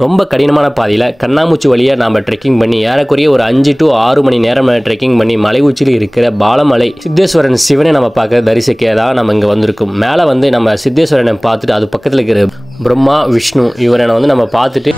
ரொம்ப கடினமான பாதையில் கண்ணாமூச்சி வழியாக நாம் ட்ரெக்கிங் பண்ணி ஏறக்குறைய ஒரு அஞ்சு டு ஆறு மணி நேரம் ட்ரெக்கிங் பண்ணி மலை உச்சியில் இருக்கிற பாலமலை சித்தேஸ்வரன் சிவனை நம்ம பார்க்க தரிசிக்க தான் நம்ம இங்கே வந்திருக்கோம். மேலே வந்து நம்ம சித்தேஸ்வரனை பார்த்துட்டு அது பக்கத்தில் இருக்கிற பிரம்மா விஷ்ணு இவரை வந்து நம்ம பார்த்துட்டு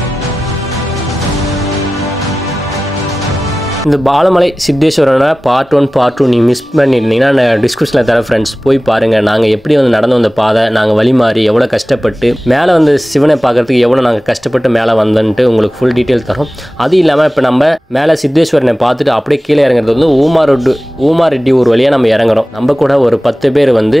இந்த பாலமலை சித்தேஸ்வரனை பார்ட் ஒன் பார்ட் டூ நீ மிஸ் பண்ணியிருந்தீங்கன்னா நான் டிஸ்கிரிப்ஷனில் தர ஃப்ரெண்ட்ஸ் போய் பாருங்கள் நாங்கள் எப்படி வந்து நடந்து வந்த பாதை நாங்கள் வழி மாறி எவ்வளோ கஷ்டப்பட்டு மேலே வந்து சிவனை பார்க்கறதுக்கு எவ்வளோ நாங்கள் கஷ்டப்பட்டு மேலே வந்தோன்ட்டு உங்களுக்கு ஃபுல் டீட்டெயில் தரோம். அது இல்லாமல் இப்போ நம்ம மேலே சித்தேஸ்வரனை பார்த்துட்டு அப்படியே கீழே இறங்குறது வந்து ஊமா ரெட்டு ஊமா ரெட்டி ஒரு வழியாக நம்ம இறங்குறோம். நம்ம கூட ஒரு பத்து பேர் வந்து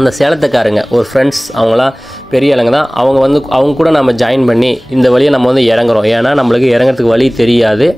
இந்த சேலத்துக்காரங்க ஒரு ஃப்ரெண்ட்ஸ் அவங்களாம் பெரிய ஆளுங்க தான். அவங்க வந்து அவங்க கூட நம்ம ஜாயின் பண்ணி இந்த வழியை நம்ம வந்து இறங்குறோம். ஏன்னா நம்மளுக்கு இறங்குறதுக்கு வழி தெரியாது.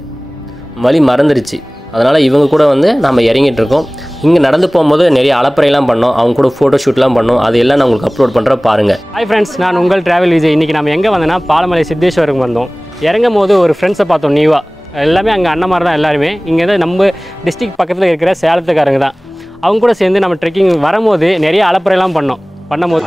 வழி மறந்துடுச்சு அதனால் இவங்க கூட வந்து நம்ம இறங்கிட்டு இருக்கோம் இங்கே நடந்து போகும்போது நிறைய அலப்பறையெல்லாம் பண்ணோம். அவங்க கூட ஃபோட்டோ ஷூட்லாம் பண்ணோம். அது எல்லாம் நான் உங்களுக்கு அப்லோட் பண்ணுறேன் பாருங்கள் ஹாய் ஃப்ரெண்ட்ஸ் நான் உங்கள் டிராவல் விஜய். இன்றைக்கி நம்ம எங்கே வந்தோம்னா பாலமலை சித்தேஸ்வருக்கு வந்தோம். இறங்கும் போது ஒரு ஃப்ரெண்ட்ஸை பார்த்தோம் நியூவா எல்லாமே அங்கே அண்ணன் மாதிரி தான் எல்லாருமே. இங்கே தான் நம்ம டிஸ்ட்ரிக்ட் பக்கத்தில் இருக்கிற சேலத்துக்காரங்க தான். அவங்க கூட சேர்ந்து நம்ம ட்ரெக்கிங் வரும்போது நிறைய அலப்பறையெல்லாம் பண்ணோம். பண்ணும்போது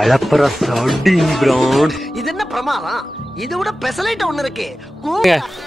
இது என்ன பிரமாதம்? இது விட பெசலைட் ஒண்ணு இருக்கு.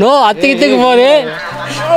நோ அத்திக்கத்துக்கு போகுது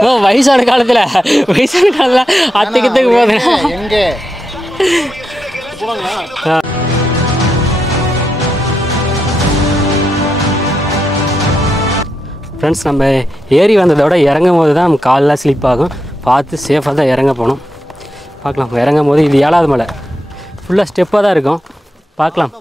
நோ வயசான காலத்தில். வயசான காலத்தில் அத்திக்கத்துக்கு போகுது எங்க? ஃப்ரெண்ட்ஸ் நம்ம ஏறி வந்ததோட இறங்கும் போது தான் காலெலாம் ஸ்லிப் ஆகும். பார்த்து சேஃபாக தான் இறங்க போகணும். பார்க்கலாம். இறங்கும் போது இது ஏழாவது மலை. ஃபுல்லாக ஸ்டெப்பாக தான் இருக்கும். பார்க்கலாம்.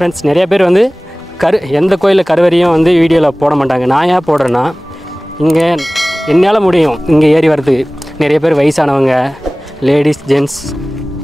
ஃப்ரெண்ட்ஸ் நிறைய பேர் வந்து கரு எந்த கோயிலில் கருவறையும் வந்து வீடியோவில் போட மாட்டாங்க. நான் ஏன் போடுறேன்னா இங்கே என்னால் முடியும். இங்கே ஏறி வர்றதுக்கு. நிறைய பேர் வயசானவங்க லேடிஸ் ஜென்ட்ஸ்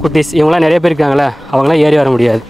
குட்டீஸ் இவங்களாம் நிறைய பேர் இருக்காங்களே அவங்களாம் ஏறி வர முடியாது.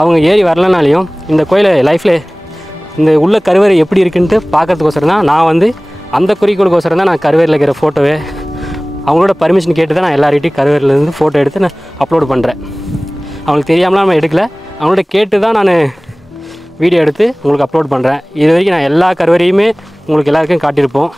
அவங்க ஏறி வரலனாலையும் இந்த கோயிலை லைஃப்பில் இந்த உள்ள கருவறை எப்படி இருக்குன்ட்டு பார்க்கறதுக்கோசரம் தான் நான் வந்து அந்த குறிக்கோளுக்கோசரம் தான் நான் கருவறையில் இருக்கிற ஃபோட்டோவே அவங்களோட பர்மிஷன் கேட்டு தான் நான் எல்லார்கிட்டையும் கருவேரிலேருந்து ஃபோட்டோ எடுத்து நான் அப்லோட் பண்ணுறேன் அவங்களுக்கு தெரியாமலாம் நம்ம எடுக்கலை. அவங்கள்ட்ட கேட்டு தான் நான் வீடியோ எடுத்து உங்களுக்கு அப்லோட் பண்ணுறேன் இது வரைக்கும் நான் எல்லா கருவறையுமே உங்களுக்கு எல்லாருக்கும் காட்டியிருப்போம்.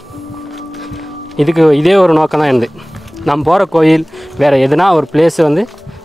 இதுக்கு இதே ஒரு நோக்கம் தான் இருந்து நம்ம போகிற கோயில் வேறு எதுனா ஒரு பிளேஸ் வந்து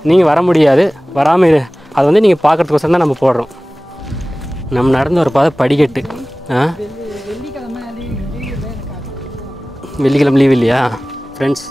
நீங்கள் வர முடியாது. வராமல் அது வந்து நீங்கள் பார்க்குறதுக்கோசரம் தான் நம்ம போடுறோம். நம்ம நடந்து ஒரு பாதை படிக்கட்டு. ஆ? வெள்ளிக்கிழமை லீவ் இல்லையா? ஃப்ரெண்ட்ஸ்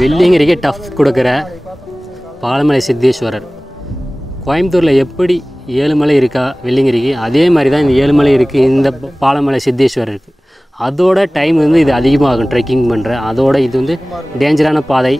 வெள்ளிங்கிறக்கே டஃப் கொடுக்குற பாலமலை சித்தேஸ்வரர். கோயம்புத்தூரில் எப்படி ஏழுமலை இருக்கா வெள்ளிங்கிரிக்கு அதே மாதிரி தான் இந்த ஏழுமலை இருக்குது இந்த பாலமலை சித்தேஸ்வரர் இருக்குது அதோட டைம் வந்து இது அதிகமாகும் ட்ரெக்கிங் பண்ணுற அதோட இது வந்து டேஞ்சரான பாதை.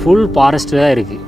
ஃபுல் ஃபாரஸ்ட்டு தான் இருக்குது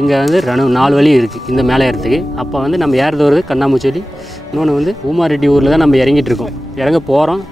இங்கே வந்து ரெண்டு நாலு வழி இருக்குது இந்த மேலே ஏறத்துக்கு அப்போ வந்து நம்ம ஏறது வருது கண்ணாமூச்செடி இன்னொன்று வந்து ஊமாரெட்டி ஊரில் தான் நம்ம இறங்கிட்டு இருக்கோம். இறங்க போகிறோம்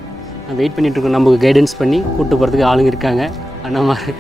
வெயிட் பண்ணிகிட்டு இருக்கோம் நமக்கு கைடன்ஸ் பண்ணி கூப்பிட்டு போகிறதுக்கு ஆளுங்க இருக்காங்க. அந்த மாதிரி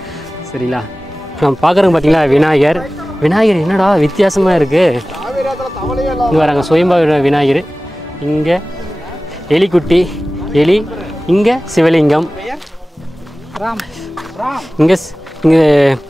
சரிங்களா? நம்ம பார்க்குறோம் பார்த்தீங்களா விநாயகர். விநாயகர் என்னடா வித்தியாசமாக இருக்குது இங்கே வராங்க சுயம்பா விநாயகர். இங்கே எலிக்குட்டி எலி இங்கே சிவலிங்கம். இங்கே இங்கே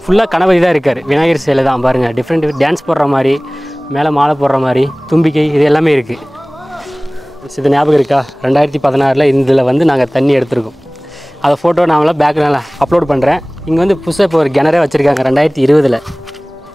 ஃபுல்லாக கணபதி தான் இருக்கார். விநாயகர் சிலை தான் பாருங்கள் டிஃப்ரெண்ட் டான்ஸ் போடுற மாதிரி மேலே மாலை போடுற மாதிரி தும்பிக்கை இது எல்லாமே இருக்குது இது ஞாபகம் இருக்கா? ரெண்டாயிரத்தி பதினாறில் இதில் வந்து நாங்கள் தண்ணி எடுத்திருக்கோம். அதை ஃபோட்டோ நாமளாம் பேக்கில் அப்லோட் பண்ணுறேன் இங்கே வந்து புதுசாக இப்போ ஒரு கிணறே வச்சுருக்காங்க ரெண்டாயிரத்தி இருபதில்.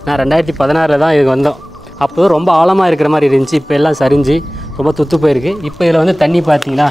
நான் ரெண்டாயிரத்தி பதினாறில் தான் இதுக்கு வந்தோம். அப்போ ரொம்ப ஆழமாக இருக்கிற மாதிரி இருந்துச்சு. இப்போ எல்லாம் சரிஞ்சு ரொம்ப துத்து போயிருக்கு. இப்போ இதில் வந்து தண்ணி பார்த்தீங்களா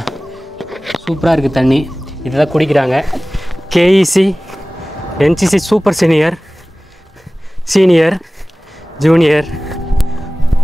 சூப்பராக இருக்குது தண்ணி. இதுதான் குடிக்கிறாங்க. KEC NCC super senior senior junior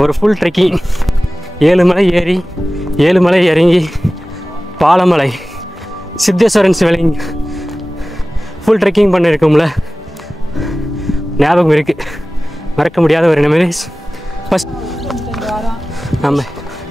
ஒரு ஃபுல் ட்ரெக்கிங் ஏழு மலை ஏறி ஏழு மலை இறங்கி பாலமலை சித்தேஸ்வரன் சிவலிங். ஃபுல் ட்ரெக்கிங் பண்ணியிருக்கோம்ல ஞாபகம் இருக்குது மறக்க முடியாத ஒரு மெமரிஸ் ஃபஸ்ட் நம்ம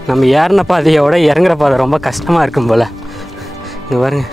நம்ம ஏறின பாதையோட இறங்குற பாதை ரொம்ப கஷ்டமாக இருக்கும் போல். இங்கே பாருங்க.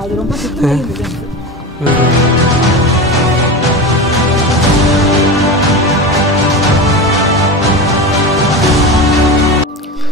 அது ரொம்ப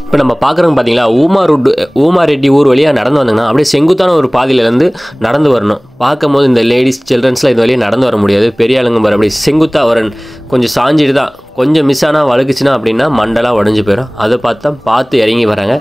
இப்போ நம்ம பார்க்குறோம் பார்த்தீங்களா ஊமா ரோடு ஊமா ரெட்டி ஊர் வழியாக நடந்து வந்தாங்கன்னா அப்படியே செங்குத்தான ஒரு பாதையிலேருந்து நடந்து வரணும். பார்க்கும் போது இந்த லேடிஸ் சில்ட்ரன்ஸ்லாம் இது வழியாக நடந்து வர முடியாது. பெரிய ஆளுங்க பாரு அப்படி செங்குத்தா வரன். கொஞ்சம் சாஞ்சிட்டு தான். கொஞ்சம் மிஸ் ஆனால் வழுக்குச்சுன்னா அப்படின்னா மண்டலாக உடஞ்சி போயிடும் அதை பார்த்து தான் பார்த்து இறங்கி வராங்க.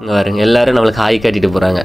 இங்கே பாருங்க எல்லாரும் நம்மளுக்கு ஹாய் காட்டிட்டு போகிறாங்க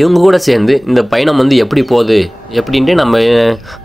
இவங்க கூட சேர்ந்து இந்த பயணம் வந்து எப்படி போகுது எப்படின்ட்டு நம்ம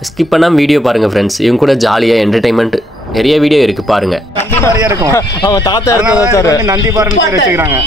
ஸ்கிப் பண்ணாமல் வீடியோ பாருங்கள் ஃப்ரெண்ட்ஸ் இவங்க கூட ஜாலியாக என்டர்டைன்மெண்ட் நிறைய வீடியோ இருக்குது இருக்கும். அவன் தாத்தா இருக்க நந்தி பாருன்னு பேர் வச்சுக்கிறாங்க.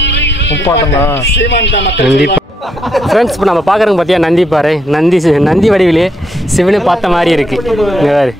ஃப்ரெண்ட்ஸ் இப்போ நம்ம பார்க்குறோங்க பார்த்தியா நந்தி பாறை நந்தி சி- நந்தி வடிவிலே சிவனை பார்த்த மாதிரி இருக்கு. இங்கே பாரு.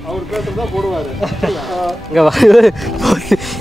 இங்கே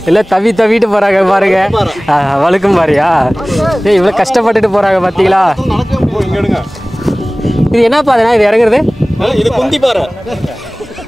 எல்லாம் தவி தவிட்டு போகிறாங்க பாருங்க. வழுக்கும் பாரியா. ஏய் இவ்வளோ கஷ்டப்பட்டுட்டு போகிறாங்க பார்த்தீங்களா இது என்ன பாதைனா இது இறங்குறது? இது குந்தி பாறை.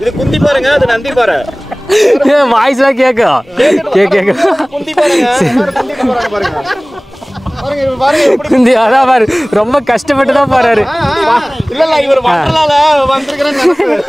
இது குந்தி பாருங்க அது நந்தி பாறை. வாய்ஸ்லாம் கேட்கும் கேட்க போறாங்க பாரு ரொம்ப கஷ்டப்பட்டு தான் இல்ல இல்ல இவர் வண்டலால சப்ஸ்கிரைப்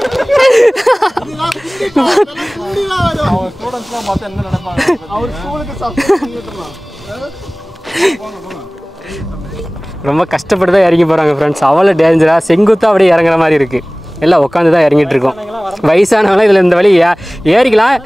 ரொம்ப கஷ்டப்பட்டு தான் இறங்கி போகிறாங்க ஃப்ரெண்ட்ஸ் அவ்வளோ டேஞ்சராக செங்குத்தாக அப்படியே இறங்குற மாதிரி இருக்குது எல்லாம் உட்காந்து தான் இறங்கிட்டு இருக்கோம். வயசானவங்களாம் இதில் இந்த வழி ஏறிக்கலாம்.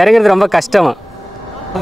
இறங்குறது ரொம்ப கஷ்டம்.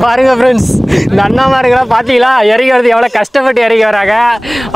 பாருங்க ஃப்ரெண்ட்ஸ் இந்த அண்ணாமாருங்களாம் பார்த்தீங்களா இறங்கி வரது எவ்வளோ கஷ்டப்பட்டு இறங்கி வராங்க.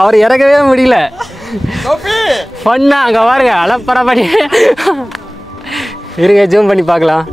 அவர் இறங்கவே முடியல. ஃபன்னா அங்கே பாருங்க அலப்பற பண்ணி. இருங்க ஜூம் பண்ணி பார்க்கலாம்.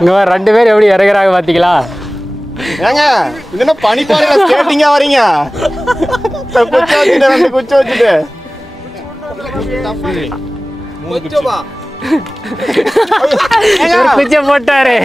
இங்கே ரெண்டு பேர் எப்படி இறங்குறாங்க பார்த்தீங்களா ஏங்க இது என்ன பனிப்பாறையில ஸ்கேட்டிங்கா வரீங்க? குச்சி வச்சுட்டு குச்சி வச்சுட்டு. குச்சியை போட்டாரு.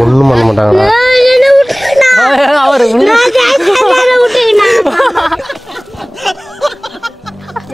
ஒன்றும் பண்ண மாட்டாங்களா அவர்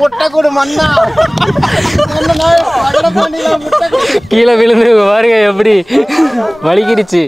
முட்டை கூடு மண்ணா கீழே விழுந்து பாருங்க எப்படி. வலிக்கிடுச்சு.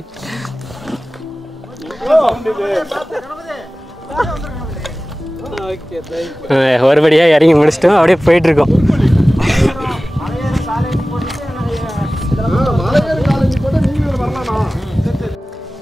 ஒருபடியாக இறங்கி முடிச்சிட்டோம். அப்படியே போயிட்டு இருக்கோம்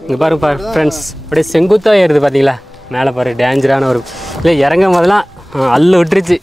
இங்கே பாருங்க பாரு ஃப்ரெண்ட்ஸ் அப்படியே செங்குத்தாக ஏறுது பார்த்தீங்களா மேலே பாரு டேஞ்சரான ஒரு இல்லை இறங்கும் போதெல்லாம் அல்லு விட்டுருச்சு.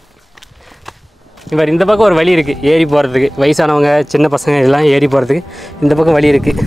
இப்போ இந்த பக்கம் ஒரு வழி இருக்குது ஏறி போகிறதுக்கு வயசானவங்க சின்ன பசங்க இதெல்லாம் ஏறி போகிறதுக்கு இந்த பக்கம் வழி இருக்குது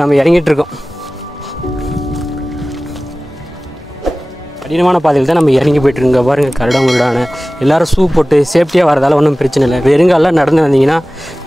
நம்ம இறங்கிட்டு இருக்கோம் கடினமான பாதையில் தான் நம்ம இறங்கி போயிட்டுருங்க பாருங்கள் பாருங்க கரடம் எல்லாரும் ஷூ போட்டு சேஃப்டியாக வரதால ஒன்றும் பிரச்சனை இல்லை. வெறுங்காலெலாம் நடந்து வந்தீங்கன்னா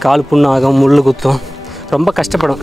கால் புண்ணாகும் முள் குத்தும். ரொம்ப கஷ்டப்படும்.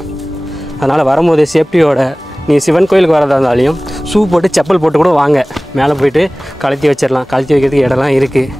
அதனால் வரும்போது சேஃப்டியோட நீ சிவன் கோயிலுக்கு வரதா இருந்தாலையும் ஷூ போட்டு செப்பல் போட்டு கூட வாங்க. மேலே போயிட்டு கழட்டி வச்சிடலாம். கழட்டி வைக்கிறதுக்கு இடம்லாம் இருக்குது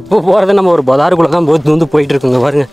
இப்போ போகிறது நம்ம ஒரு பதாருக்குள்ளே தான் போய் வந்து போயிட்டுருக்குங்க பாருங்கள்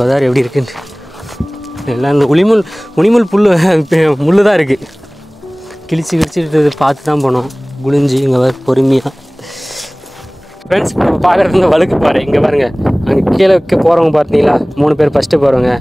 பதார் எப்படி இருக்குன்னு. எல்லாம் இந்த உளிமுள் உனிமுள் புல் முள் தான் இருக்குது கிழிச்சு கிழிச்சிட்டு பார்த்து தான் போனோம். குளிஞ்சு இங்கே வர பொறுமையாக ஃப்ரெண்ட்ஸ் நம்ம பார்க்குறது இந்த வழுக்கு பாரு இங்கே பாருங்க. அங்கே கீழே வைக்க போகிறவங்க பார்த்தீங்களா? மூணு பேர் ஃபஸ்ட்டு போகிறவங்க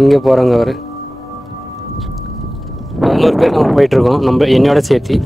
இங்கே போகிறவங்க அவர் பதினோரு பேர் நம்ம போயிட்டுருக்கோம். நம்ம என்னோட சேர்த்து.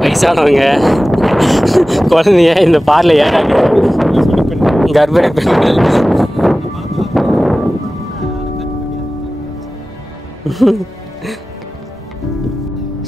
வயசானவங்க. குழந்தைய இந்த பார்ல ஏறாங்க கர்ப்பிணி பெண்கள்.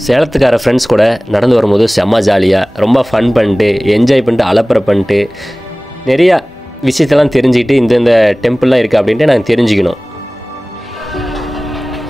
சேலத்துக்கார ஃப்ரெண்ட்ஸ் கூட நடந்து வரும்போது செம்ம ஜாலியாக ரொம்ப ஃபன் பண்ணிட்டு என்ஜாய் பண்ணிட்டு அலப்பறை பண்ணிட்டு நிறையா விஷயத்தெல்லாம் தெரிஞ்சுக்கிட்டு இந்தந்த டெம்பிள்லாம் இருக்குது அப்படின்ட்டு நாங்கள் தெரிஞ்சுக்கணும்.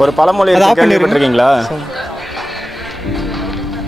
ஒரு பழமொழி கேள்விப்பட்டிருக்கீங்களா?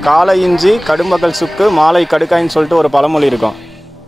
காலை இஞ்சி கடும்பகல் சுக்கு மாலை கடுக்காயின்னு சொல்லிட்டு ஒரு பழமொழி இருக்கும்.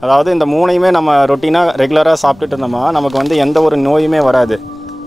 அதாவது இந்த மூணையுமே நம்ம ரொட்டீனாக ரெகுலராக சாப்பிட்டுட்டு இருந்தோமா நமக்கு வந்து எந்த ஒரு நோயுமே வராது.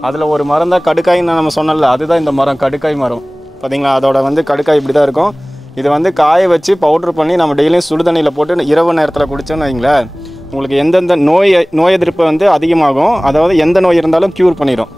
அதில் ஒரு மரம் தான் கடுக்காயின்னு நம்ம சொன்னல அதுதான் இந்த மரம் கடுக்காய் மரம். பார்த்தீங்களா அதோட வந்து கடுக்காய் இப்படி தான் இருக்கும். இது வந்து காய வச்சு பவுட்ரு பண்ணி நம்ம டெய்லியும் சுடுதண்ணியில் போட்டு இரவு நேரத்தில் குடித்தோன்னு வைங்களேன் உங்களுக்கு எந்தெந்த நோய் நோய் எதிர்ப்பு வந்து அதிகமாகும் அதாவது எந்த நோய் இருந்தாலும் க்யூர் பண்ணிடும்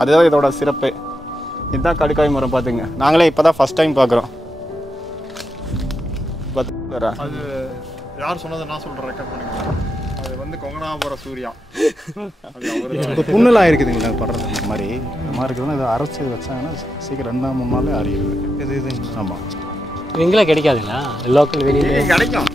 அதுதான் இதோட சிறப்பு. இதுதான் கடுக்காய் மரம் பார்த்துங்க நாங்களே இப்போ தான் ஃபஸ்ட் டைம் பார்க்குறோம் அது யார் சொன்னதை நான் சொல்கிறேன் ரெக்கார்ட் பண்ணிக்கலாம் அது வந்து கொங்கனாபுர சூர்யா. இப்போ புண்ணுலாம் இருக்குதுங்களா படுறது இந்த மாதிரி. இந்த மாதிரி இருக்குதுன்னா இதை அரைச்சி வச்சாங்கன்னா சீக்கிரம் ரெண்டு நாள் மூணு நாள் அறியுது இது இது. ஆமாம் இங்கெல்லாம் கிடைக்காதுங்களா? லோக்கல் வெளியில். கிடைக்கும்.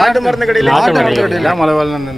நாட்டு மருந்து கடையில் நாட்டு மருந்து கடையில. எல்லாம் மலை வேலை தான்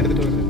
எடுத்துகிட்டு வருது.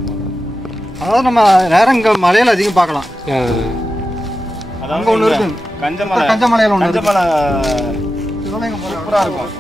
அதாவது நம்ம நேரம் இங்கே மலையில் அதிகம் பார்க்கலாம். அங்கே ஒன்று இருக்கு. கஞ்சமலை. கஞ்சமலையில் ஒன்று கஞ்சமலை. சூப்பராக இருக்கும்.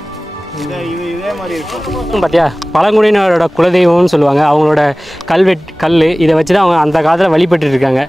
பார்த்தியா பழங்குடியினரோட குலதெய்வம்னு சொல்லுவாங்க. அவங்களோட கல்வெட் கல் இதை வச்சு தான் அவங்க அந்த காலத்தில் வழிபட்டு இருக்காங்க.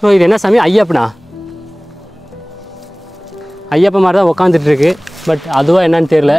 ஸோ இது என்ன சாமி? ஐயப்பனா? ஐயப்பன் மாதிரி தான் உட்காந்துட்ருக்கு பட் அதுவாக என்னன்னு தெரில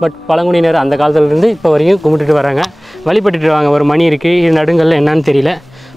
பட் பழங்குடியினர் அந்த காலத்துலேருந்து இப்போ வரைக்கும் கும்பிட்டுட்டு வராங்க. வழிபட்டுட்டு வராங்க ஒரு மணி இருக்குது இது நடுங்கல்ல என்னன்னு தெரியல.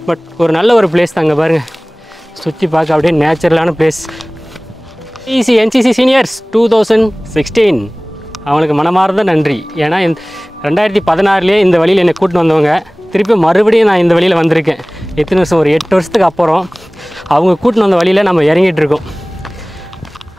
பட் ஒரு நல்ல ஒரு பிளேஸ் தாங்க பாருங்கள் சுற்றி பார்க்க அப்படியே நேச்சுரலான place EC NCC seniors two thousand sixteen அவங்களுக்கு மனமார்ந்த நன்றி. ஏன்னா இந்த ரெண்டாயிரத்தி பதினாறுலேயே இந்த வழியில் என்னை கூட்டின்னு வந்தவங்க திருப்பி மறுபடியும் நான் இந்த வழியில் வந்திருக்கேன். எத்தனை வருஷம் ஒரு எட்டு வருஷத்துக்கு அப்புறம் அவங்க கூட்டின்னு வந்த வழியில் நம்ம இறங்கிட்டு இருக்கோம்.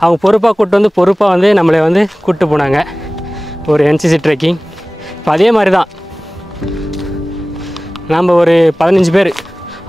அவங்க பொறுப்பாக கூட்டு வந்து பொறுப்பாக வந்து நம்மளை வந்து கூப்பிட்டு போனாங்க. ஒரு என்சிசி ட்ரெக்கிங் இப்போ அதே மாதிரி தான் நம்ம ஒரு பதினஞ்சு பேர்.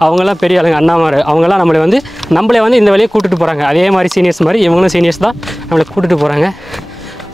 அவங்கெல்லாம் பெரிய ஆளுங்க அண்ணாமார். அவங்கெல்லாம் நம்மளை வந்து நம்மளே வந்து இந்த வழியை கூட்டிகிட்டு போகிறாங்க அதே மாதிரி சீனியர்ஸ் மாதிரி இவங்களும் சீனியர்ஸ் தான் நம்மளை கூட்டிகிட்டு போகிறாங்க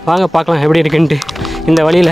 வாங்க பார்க்கலாம் எப்படி இருக்குன்ட்டு. இந்த வழியில்.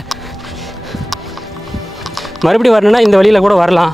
மறுபடியும் வரணும்னா இந்த வழியில் கூட வரலாம்.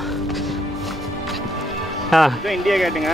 ஆ. இது இந்தியா கேட்டுங்க.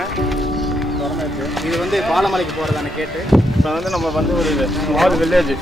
இது வந்து பாலமலைக்கு போகிறதான கேட்டு. இப்போ வந்து நம்ம வந்து ஒரு ஆறு வில்லேஜ்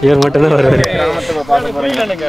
இவர் மட்டும்தான் வருவார். கிராமத்துக்கு பார்க்க போகிறீங்க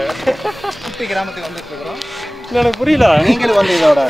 குட்டி கிராமத்துக்கு வந்துட்டு இருக்கிறோம். எனக்கு புரியல. நீங்களும் வந்து இதோட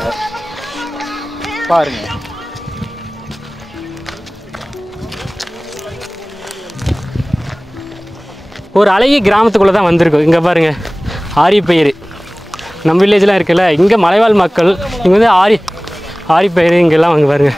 பாருங்க. ஒரு அழகிய கிராமத்துக்குள்ளே தான் வந்திருக்கோம். இங்கே பாருங்க. ஆரிப்பயிறு நம்ம வில்லேஜ்லாம் இருக்குல்ல இங்கே மலைவாழ் மக்கள் இங்கே வந்து ஆரி ஆரிப்பயிறு இங்கெல்லாம் வாங்க பாருங்க.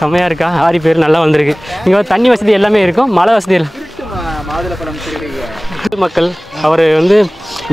செம்மையாக இருக்கா? ஆரிப்பயிறு நல்லா வந்திருக்கு. இங்கே தண்ணி வசதி எல்லாமே இருக்கும். மழை வசதி எல்லாம். மக்கள் அவர் வந்து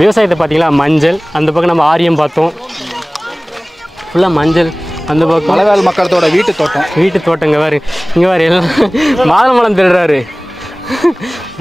விவசாயத்தை பார்த்தீங்களா? மஞ்சள் அந்த பக்கம் நம்ம ஆரியம் பார்த்தோம். ஃபுல்லாக மஞ்சள் அந்த பக்கம் மலைவாழ் மக்களத்தோட வீட்டு தோட்டம். வீட்டு தோட்டங்க பாரு இங்கே பாரு எல்லாம் மாதுளம்பழம் திருடுறாரு.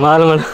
மாதுளம்பழம்.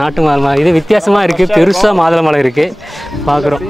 நாட்டு மாதுளம்பழம். இது வித்தியாசமாக இருக்குது பெருசாக மாதுளம்பழம் இருக்குது பார்க்குறோம்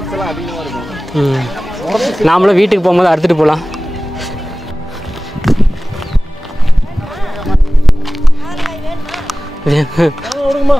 ம். நாமளும் வீட்டுக்கு போகும்போது அறுத்துட்டு போகலாம்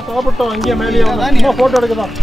சாப்பிட்டோம் மேலேயே ஃபோட்டோ எடுக்கலாம்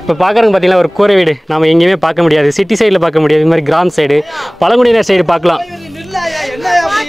இப்போ பார்க்குறவங்க பார்த்தீங்களா ஒரு கூரை வீடு. நம்ம எங்கேயுமே பார்க்க முடியாது. சிட்டி சைடில் பார்க்க முடியாது. இது மாதிரி கிராம் சைடு பழங்குடியினர் சைடு பார்க்கலாம்.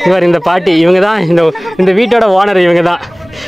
இவர் இந்த பாட்டி இவங்க தான் இந்த இந்த வீட்டோட ஓனர் இவங்க தான்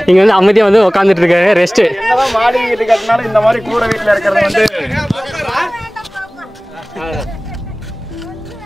இங்கே வந்து அமைதியாக வந்து உட்காந்துட்டு இருக்காங்க ரெஸ்ட்டு என்னதான் மாடி வீட்டு கட்டினாலும் இந்த மாதிரி கூரை வீட்டில் இருக்கிறது வந்து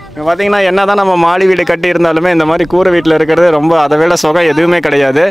இங்க பார்த்தீங்கன்னா என்னதான் நம்ம மாடி வீடு கட்டி இருந்தாலுமே இந்த மாதிரி கூரை வீட்டில் இருக்கிறது ரொம்ப அதை விட சுகம் எதுவுமே கிடையாது.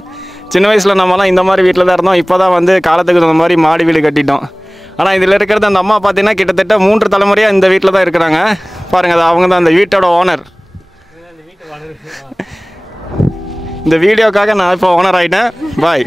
சின்ன வயசில் நம்மலாம் இந்த மாதிரி வீட்டில் தான் இருந்தோம் இப்போ தான் வந்து காலத்துக்கு தகுந்த மாதிரி மாடி வீடு கட்டிட்டோம். ஆனால் இதில் இருக்கிறது அந்த அம்மா பார்த்தீங்கன்னா கிட்டத்தட்ட மூன்று தலைமுறையாக இந்த வீட்டில் தான் இருக்கிறாங்க. பாருங்கள் அது அவங்க தான் அந்த வீட்டோட ஓனர் இந்த வீடியோக்காக நான் இப்போ ஓனர் ஆகிட்டேன் பாய்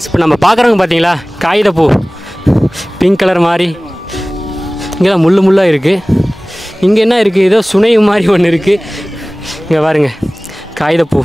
இப்போ நம்ம பார்க்குறவங்க பார்த்தீங்களா? காகிதப்பூ பிங்க் கலர் மாதிரி இங்கெல்லாம் முள்ளு முள்ளாக இருக்குது இங்கே என்ன இருக்குது ஏதோ சுனை மாதிரி ஒன்று இருக்குது இங்கே பாருங்க. காகிதப்பூ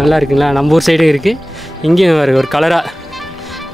நல்லா இருக்குங்களா? நம்ம ஊர் சைடும் இருக்குது இங்கேயும் பாருங்க ஒரு கலராக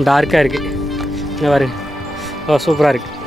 டார்க்காக இருக்குது இங்கே பாருங்க. ஓ சூப்பராக இருக்குது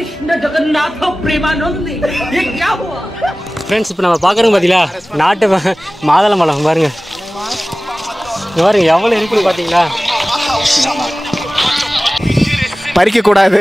கிருஷ்ண ஜெகநாத பிரேமானந்தி ஃப்ரெண்ட்ஸ் இப்போ நம்ம பார்க்குறோம் பார்த்தீங்களா நாட்டு மாதள மலம் பாருங்க. பாருங்க எவ்வளோ இருக்குன்னு பார்த்தீங்களா பறிக்கக்கூடாது.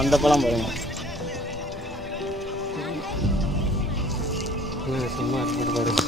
அந்த பழம் பாருங்க சும்மா இருக்கு பாருங்க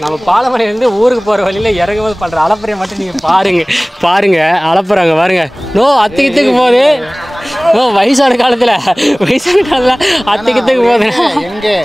நம்ம பாலமலையிலேருந்து ஊருக்கு போகிற வழியில் இறங்கும்போது பண்ணுற அலப்பறையை மட்டும் நீங்கள் பாருங்க. பாருங்க அலப்புறாங்க பாருங்க. நோ அத்திக்கத்துக்கு போகுது. நோ வயசான காலத்தில் வயசான காலத்தில் அத்திக்கத்துக்கு போகுது. எங்கே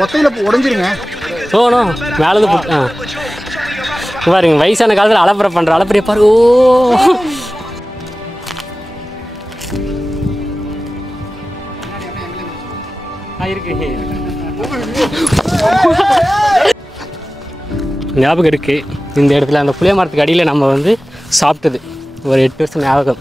ஒத்தையில் உடஞ்சிருங்க. ஆ. இங்க பாருங்க வயசான காலத்தில் அலப்பறை பண்ணுற அலப்பறையை பாரு. ஓ ஞாபகம் இருக்குது இந்த இடத்துல அந்த புளிய மரத்துக்கு அடியில் நம்ம வந்து சாப்பிட்டது. ஒரு எட்டு வருஷம் ஞாபகம்.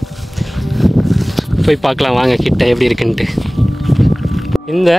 போய் பார்க்கலாம் வாங்க கிட்ட எப்படி இருக்குன்ட்டு. இந்த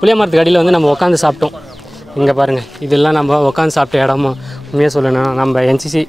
புளிய மரத்துக்கு அடியில் வந்து நம்ம உட்காந்து சாப்பிட்டோம். இங்கே பாருங்கள் இதெல்லாம் நம்ம உட்காந்து சாப்பிட்ட இடமா? உண்மையாக சொல்லணும் நம்ம என்சிசி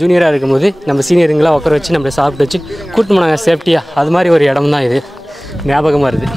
ஜூனியராக இருக்கும்போது நம்ம சீனியருங்களாம் உட்கார வச்சு நம்மளை சாப்பிட்டு வச்சு கூட்டு போனாங்க சேஃப்டியாக அது மாதிரி ஒரு இடம் தான் இது. ஞாபகம் வருது.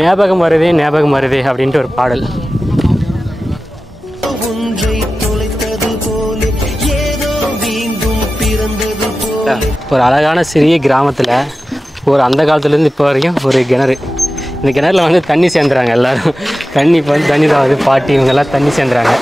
ஞாபகம் வருதே ஞாபகம் வருதே அப்படின்ட்டு ஒரு பாடல். ஒரு அழகான சிறிய கிராமத்தில் ஒரு அந்த காலத்துலேருந்து இப்போ வரைக்கும் ஒரு கிணறு. இந்த கிணறுல வந்து தண்ணி சேர்ந்துறாங்க எல்லாரும். தண்ணி இப்போ வந்து தண்ணி தான் வந்து பாட்டி இவங்கெல்லாம் தண்ணி சேர்ந்துறாங்க.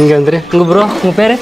இங்கே வந்துரு. உங்கள் ப்ரோ உங்கள் பேர்?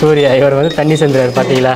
சூர்யா. இவர் வந்து தண்ணி சேர்ந்துறாரு பார்த்தீங்களா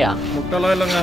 யா முட்டைலாம் இல்லைங்க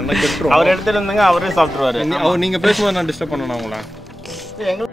என்ன கெட்டுரும். அவர் எடுத்துட்டு இருந்தாங்க அவரே சாப்பிட்டுருவாரு. அவர் நீங்கள் பேசும்போது நான் டிஸ்டர்ப் பண்ணணும் உங்களை.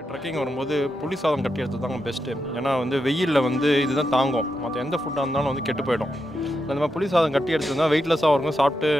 ட்ரெக்கிங் வரும்போது புளி சாதம் கட்டி எடுத்து தாங்க பெஸ்ட்டு ஏன்னா வந்து வெயிலில் வந்து இதுதான் தாங்கும். மற்ற எந்த ஃபுட்டாக இருந்தாலும் வந்து கெட்டு போயிடும். அந்த மாதிரி புளி சாதம் கட்டி எடுத்துருந்தா வெயிட்லெஸ்ஸாக இருக்கும் சாப்பிட்டு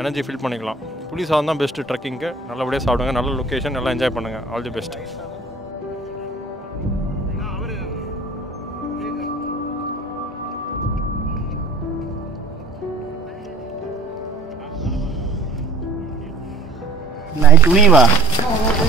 எனர்ஜி ஃபில் பண்ணிக்கலாம். புளி சாதம் தான் பெஸ்ட்டு ட்ரெக்கிங்க்கு நல்லபடியாக சாப்பிடுங்க. நல்ல லொக்கேஷன் நல்லா என்ஜாய் பண்ணுங்கள் ஆல் தி பெஸ்ட் நைட் துணிவா?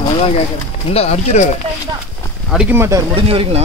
அதான் கேட்குறேன் இல்லை அடிச்சிடுவார் அடிக்க மாட்டார். முடிஞ்ச வரைக்கும்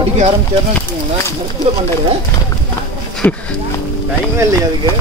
அடிக்க ஆரம்பிச்சாருன்னு வச்சுக்கோங்களேன். நிறுத்தல பண்ணாரு. டைமே இல்லையா அதுக்கு?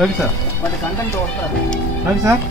Ravi sir. But content Ravi sir.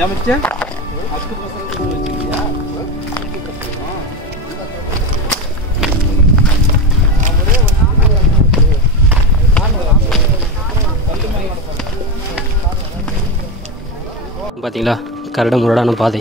ஏன் மிஸ்டர் பார்த்தீங்களா? கரடு முரடான பாதை.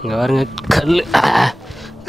இங்கே பாருங்க கல்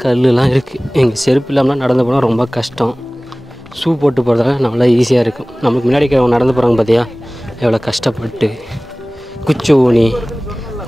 கல்லுலாம் இருக்குது எங்கள் செருப்பு இல்லாமல் நடந்து போனால் ரொம்ப கஷ்டம். ஷூ போட்டு போகிறதால நம்மளால் ஈஸியாக இருக்கும் நமக்கு முன்னாடி நடந்து போகிறாங்க பார்த்தியா எவ்வளோ கஷ்டப்பட்டு. குச்சி ஊனி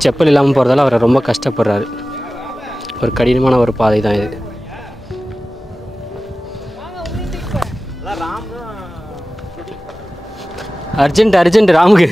செப்பல் இல்லாமல் போகிறதால அவர் ரொம்ப கஷ்டப்படுறாரு. ஒரு கடினமான ஒரு பாதை தான் இது. அர்ஜென்ட் அர்ஜென்ட் ராமுக்கு.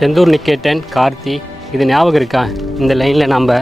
செந்தூர் நிக்கேட்டன் கார்த்தி இது ஞாபகம் இருக்கா? இந்த லைனில் நம்ம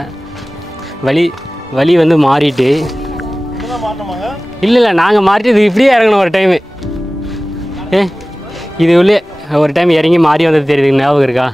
வழி வழி வந்து மாறிட்டு. இல்லை இல்லை நாங்கள் மாறிட்டு இது இப்படியே இறங்கணும் ஒரு டைமு ஏ இது உள்ளே ஒரு டைம் இறங்கி மாறி வந்தது தெரியுது. ஞாபகம் இருக்கா?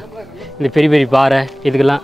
இந்த பெரிய பெரிய பாறை இதுக்கெல்லாம்.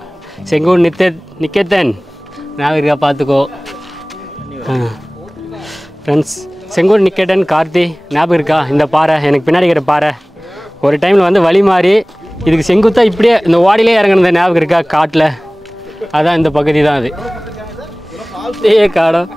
செங்கோடு நித்த நிக்கேத்தன் ஞாபகம் இருக்கா? பார்த்துக்கோ. ஃப்ரெண்ட்ஸ் செங்கோடு நிக்கேட்டன் கார்த்தி ஞாபகம் இருக்கா? இந்த பாறை எனக்கு பின்னாடி இருக்கிற பாறை. ஒரு டைமில் வந்து வழி மாறி இதுக்கு செங்குத்தா இப்படியே இந்த ஓடிலே இறங்குனது ஞாபகம் இருக்கா? காட்டில். அதான் இந்த பகுதி தான் அது. ஏ காடம்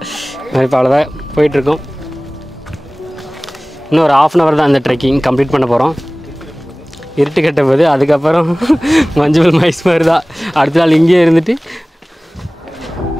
இப்போ அவ்வளோதான் போயிட்டுருக்கோம். இன்னும் ஒரு ஆஃப் அன் ஹவர் தான் அந்த ட்ரெக்கிங் கம்ப்ளீட் பண்ண போகிறோம் இருட்டு கட்ட போது அதுக்கப்புறம் மஞ்சள் மைஸ் மாதிரி தான். அடுத்த நாள் இங்கேயே இருந்துட்டு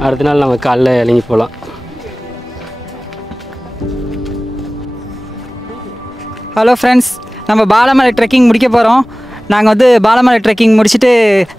அடுத்த நாள் நம்ம காலைல இறங்கி போகலாம் ஹலோ ஃப்ரெண்ட்ஸ் நம்ம பாலமலை ட்ரெக்கிங் முடிக்க போகிறோம் நாங்கள் வந்து பாலமலை ட்ரெக்கிங் முடிச்சுட்டு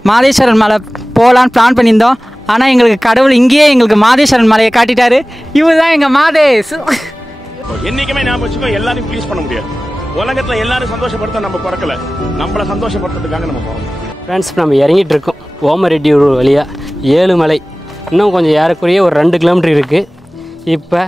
மாதேஸ்வரன் மலை போகலான்னு பிளான் பண்ணியிருந்தோம். ஆனால் எங்களுக்கு கடவுள் இங்கேயே எங்களுக்கு மாதேஸ்வரன் மலையை காட்டிட்டாரு. இவர் தான் எங்கள் மாதேஷ் என்னைக்குமே ஞாபகம் வச்சுக்கோ எல்லாரையும் ப்ளீஸ் பண்ண முடியாது. உலகத்துல எல்லாரும் சந்தோஷப்படுத்த நம்ம பிறக்கல. நம்மள சந்தோஷப்படுத்துறதுக்காக நம்ம பிறந்தோம் ஃப்ரெண்ட்ஸ் நம்ம இறங்கிட்டு இருக்கோம். ஓமரெட்டி ஊர் வழியாக ஏழுமலை இன்னும் கொஞ்சம் ஏறக்குறைய ஒரு ரெண்டு கிலோமீட்டர் இருக்குது இப்போ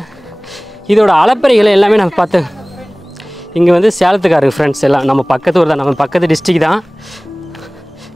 இதோட அளப்பறைகளை எல்லாமே நம்ம பார்த்தோம் இங்கே வந்து சேலத்துக்காரங்க ஃப்ரெண்ட்ஸ் எல்லாம். நம்ம பக்கத்து ஊர் தான். நம்ம பக்கத்து டிஸ்ட்ரிக் தான்.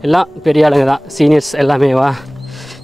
எல்லாம் பெரிய ஆளுங்க தான். சீனியர்ஸ் எல்லாமே வா.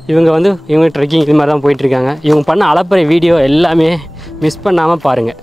இவங்க வந்து இவங்க ட்ரெக்கிங் இது மாதிரி தான் போயிட்டுருக்காங்க இவங்க பண்ண அளப்பறை வீடியோ எல்லாமே மிஸ் பண்ணாமல் பாருங்கள்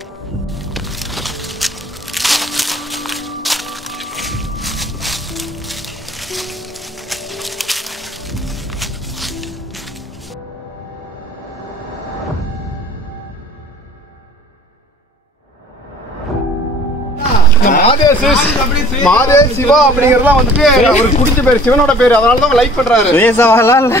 மாதேஷ் சிவா அப்படிங்கறதெல்லாம் வந்துட்டு அவர் குடிச்ச பேர் சிவனோட பேர். அதனால தான் லைக் பண்றாரு. பேசவாலாம் இல்லை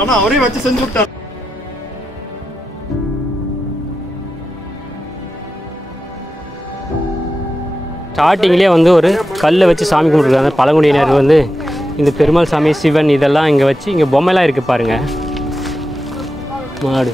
ஆனா அவரே வச்சு செஞ்சு விட்டார். ஸ்டார்டிங்லேயே வந்து ஒரு கல்லை வச்சு சாமி கும்பிட்ருக்காங்க பழங்குடியினர் வந்து இந்த பெருமாள் சாமி சிவன் இதெல்லாம் இங்கே வச்சு இங்கே பொம்மைலாம் இருக்குது பாருங்கள் மாடு.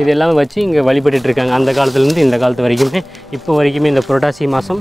இது எல்லாமே வச்சு இங்கே வழிபட்டுட்டு இருக்காங்க. அந்த காலத்துலேருந்து இந்த காலத்து வரைக்குமே. இப்போ வரைக்குமே இந்த புரட்டாசி மாதம்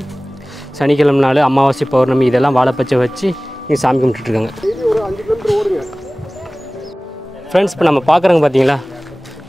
சனிக்கிழமை நாள் அமாவாசை பௌர்ணமி இதெல்லாம் வாழைப்பச்சை வச்சு இங்கே சாமி கும்பிட்டுருக்காங்க ஃப்ரெண்ட்ஸ் இப்போ நம்ம பார்க்குறோங்க பார்த்தீங்களா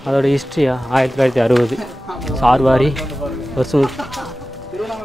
அதோட ஹிஸ்ட்ரியா ஆயிரத்தி தொள்ளாயிரத்தி அறுபது. சார்வாரி வருஷம்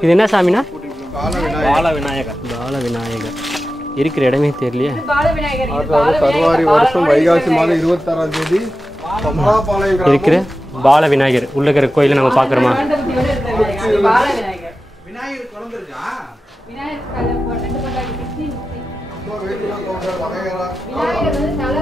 இது என்ன சாமினா? பால விநாயகர் பால விநாயகர் இருக்கிற இடமே தெரியலையே. சர்வாரி வருஷம் வைகாசி மாதம் இருபத்தாறாம் தேதி இருக்கிற பால விநாயகர் உள்ள இருக்கிற கோயிலை நம்ம பார்க்குறோமா?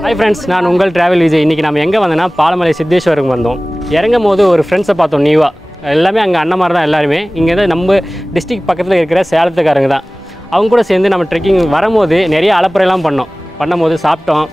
ஹாய் ஃப்ரெண்ட்ஸ் நான் உங்கள் டிராவல் விஜய். இன்றைக்கி நம்ம எங்கே வந்தோன்னா பாலமலை சித்தேஸ்வருக்கு வந்தோம். இறங்கும் போது ஒரு ஃப்ரெண்ட்ஸை பார்த்தோம் நியூவாக எல்லாமே அங்கே அண்ணன் தான் எல்லாருமே. இங்கே தான் நம்ம டிஸ்ட்ரிக்ட் பக்கத்தில் இருக்கிற சேலத்துக்காரங்க தான். அவங்க கூட சேர்ந்து நம்ம ட்ரெக்கிங் வரும்போது நிறைய அலப்பறையெல்லாம் பண்ணோம். பண்ணும்போது சாப்பிட்டோம்.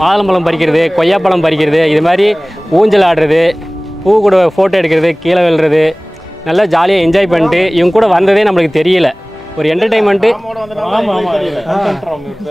மாதுளம்பழம் பறிக்கிறது கொய்யாப்பழம் பறிக்கிறது இது மாதிரி ஊஞ்சல் ஆடுறது பூ கூட ஃபோட்டோ எடுக்கிறது கீழே விழுறது நல்லா ஜாலியாக என்ஜாய் பண்ணிட்டு இவங்க கூட வந்ததே நம்மளுக்கு தெரியல. ஒரு என்டர்டைன்மெண்ட்டு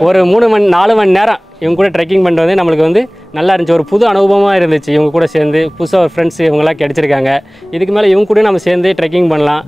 ஒரு மூணு மணி நாலு மணி நேரம் இவங்க கூட ட்ரெக்கிங் பண்ணிட்டு வந்து நம்மளுக்கு வந்து நல்லா இருந்துச்சு. ஒரு புது அனுபவமாக இருந்துச்சு இவங்க கூட சேர்ந்து. புதுசாக ஒரு ஃப்ரெண்ட்ஸ் இவங்கெல்லாம் கிடச்சிருக்காங்க. இதுக்கு மேலே இவங்க கூட நம்ம சேர்ந்து ட்ரெக்கிங் பண்ணலாம்.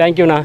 தேங்க்யூண்ணா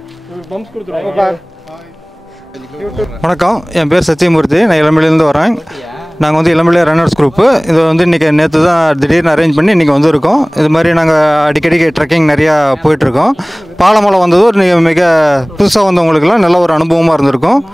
வணக்கம். என் பேர் சத்தியமூர்த்தி. நான் இளம்பிலேருந்து வரேன். நாங்கள் வந்து இளம்பிள்ளை ரன்னர்ஸ் குரூப்பு இது வந்து இன்றைக்கி நேற்று தான் திடீர்னு அரேஞ்ச் பண்ணி இன்றைக்கி வந்திருக்கோம். இது மாதிரி நாங்கள் அடிக்கடி ட்ரெக்கிங் நிறையா போயிட்டுருக்கோம். பாலமலை வந்தது ஒரு மிக- புதுசாக வந்தவங்களுக்குலாம் நல்ல ஒரு அனுபவமாக இருந்திருக்கும்.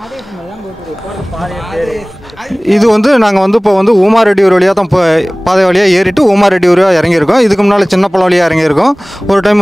இது வந்து நாங்கள் வந்து இப்போ வந்து ஊமாரெட்டியூர் வழியாக தான் இப்போ பாதை வழியாக ஏறிட்டு ஊமாரெட்டியூர் வழியாக இறங்கியிருக்கோம். இதுக்கு முன்னால் சின்ன பழம் வழியாக இறங்கியிருக்கோம். ஒரு டைம்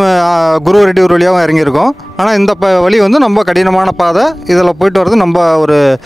குரு ரெட்டியூர் வழியாகவும் இறங்கியிருக்கோம். ஆனால் இந்த ப வழி வந்து ரொம்ப கடினமான பாதை. இதில் போயிட்டு வர்றது நம்ம ஒரு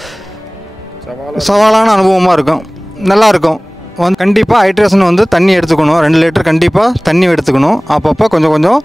சவாலான அனுபவமாக இருக்கும். நல்லாயிருக்கும் வந்து கண்டிப்பாக ஹைட்ரேஷன் வந்து தண்ணி எடுத்துக்கணும். ரெண்டு லிட்டர் கண்டிப்பாக தண்ணி எடுத்துக்கணும். அப்பப்போ கொஞ்சம் கொஞ்சம்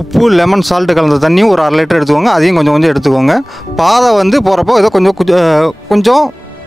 உப்பு லெமன் சால்ட்டு கலந்த தண்ணியும் ஒரு அரை லிட்டர் எடுத்துக்கோங்க. அதையும் கொஞ்சம் கொஞ்சம் எடுத்துக்கோங்க. பாதை வந்து போகிறப்போ ஏதோ கொஞ்சம் கொஞ்சம், கொஞ்சம்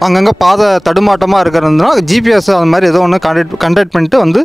அங்கங்கே பாதை தடுமாட்டமாக இருக்கிறதுனா ஜிபிஎஸ் அந்த மாதிரி ஏதோ ஒன்று கண்டக்ட் கண்டக்ட் பண்ணிட்டு வந்து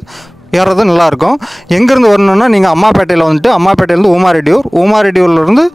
ஏறது நல்லாயிருக்கும் எங்கேருந்து வரணுன்னா நீங்கள் அம்மாப்பேட்டையில் வந்துட்டு அம்மாப்பேட்டையிலேருந்து ஊமாரெட்டியூர் ஊமாரெட்டியூர்லேருந்து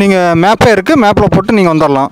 நீங்கள் மேப்பே இருக்குது மேப்பில் போட்டு நீங்கள் வந்துடலாம்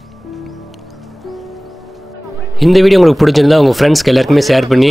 இந்த வீடியோ உங்களுக்கு பிடிச்சிருந்தா உங்கள் ஃப்ரெண்ட்ஸ்க்கு எல்லாருக்குமே ஷேர் பண்ணி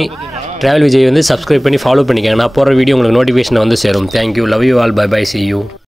ட்ராவல் விஜய் வந்து சப்ஸ்கிரைப் பண்ணி ஃபாலோ பண்ணிக்கங்க. நான் போகிற வீடியோ உங்களுக்கு நோட்டிஃபிகேஷன் வந்து சேரும். Thank you love you all bye bye see you